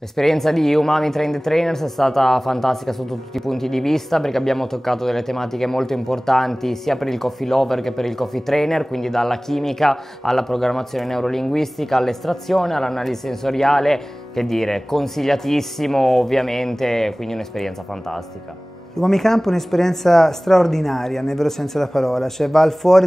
L'esperienza di Umami the Trainers è stata fantastica sotto tutti i punti di vista perché abbiamo toccato delle tematiche molto importanti sia per il coffee lover che per il coffee trainer, quindi dalla chimica alla programmazione neurolinguistica, all'estrazione, all'analisi sensoriale, che dire, consigliatissimo ovviamente, quindi un'esperienza fantastica. L'Umami Camp è un'esperienza straordinaria nel vero senso della parola, cioè va al fuori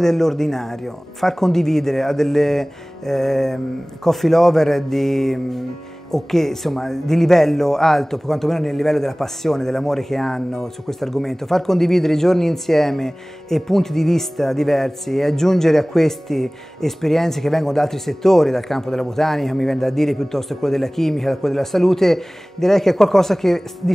dell'ordinario, far condividere a delle eh, coffee lover di o che insomma di livello alto, quantomeno nel livello della passione, dell'amore che hanno su questo argomento, far condividere giorni insieme e punti di vista diversi e aggiungere a questi esperienze che vengono da altri settori, dal campo della botanica, mi viene da dire piuttosto quello della chimica, da quello della salute, direi che è qualcosa che, di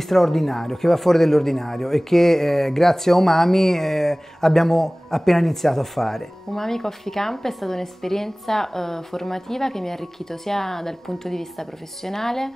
straordinario, che va fuori dell'ordinario e che eh, grazie a Umami eh, abbiamo appena iniziato a fare. Umami Coffee Camp è stata un'esperienza eh, formativa che mi ha arricchito sia dal punto di vista professionale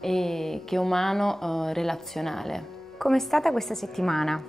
e che umano eh, relazionale. Com'è stata questa settimana?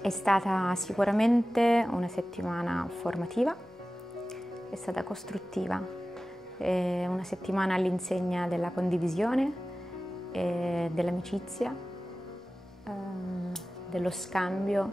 È stata sicuramente una settimana formativa, è stata costruttiva, è una settimana all'insegna della condivisione, dell'amicizia, ehm, dello scambio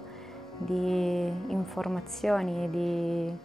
di informazioni, di,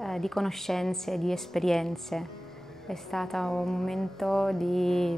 eh, di conoscenze, di esperienze è stato un momento di,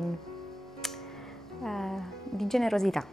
eh, di generosità.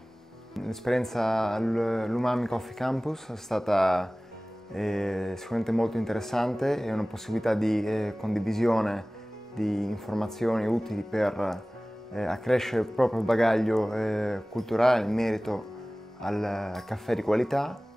L'esperienza all'Umami Coffee Campus è stata eh, sicuramente molto interessante, è una possibilità di eh, condivisione di informazioni utili per eh, accrescere il proprio bagaglio eh, culturale in merito al caffè di qualità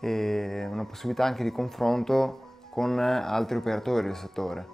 e una possibilità anche di confronto con altri operatori del settore.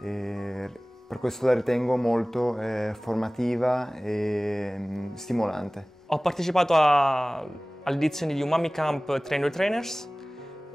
E per questo la ritengo molto eh, formativa e mh, mm, stimolante. Ho partecipato all'edizione di Umami Camp Trainer Trainers,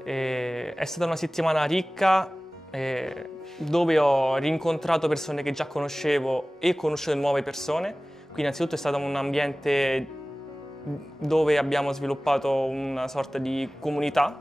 è stata una settimana ricca eh, dove ho rincontrato persone che già conoscevo e conosciuto nuove persone, quindi innanzitutto è stato un ambiente dove abbiamo sviluppato una sorta di comunità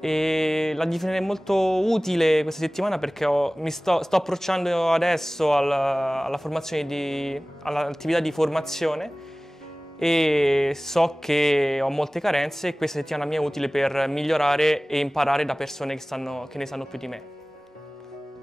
e la definirei molto utile questa settimana perché ho, mi sto, sto, approcciando adesso alla, all'attività di formazione e so che ho molte carenze e questa settimana mi è utile per migliorare e imparare da persone che, stanno, che ne sanno più di me.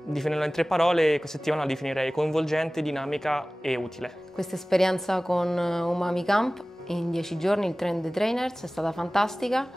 Definirla in tre parole, questa settimana la definirei coinvolgente, dinamica e utile. Questa esperienza con Umami Camp in dieci giorni, il Trend the Trainers, è stata fantastica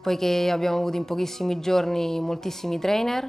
poiché abbiamo avuto in pochissimi giorni moltissimi trainer,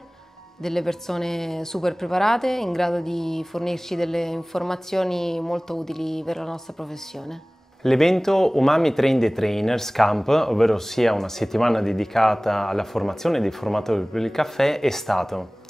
delle persone super preparate, in grado di fornirci delle informazioni molto utili per la nostra professione. L'evento Umami Train the Trainers Camp, ovvero sia una settimana dedicata alla formazione dei formatori per il caffè, è stato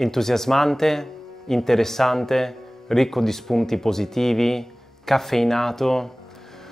entusiasmante, interessante, ricco di spunti positivi, caffeinato,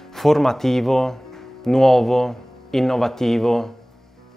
formativo, nuovo, innovativo,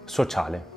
sociale.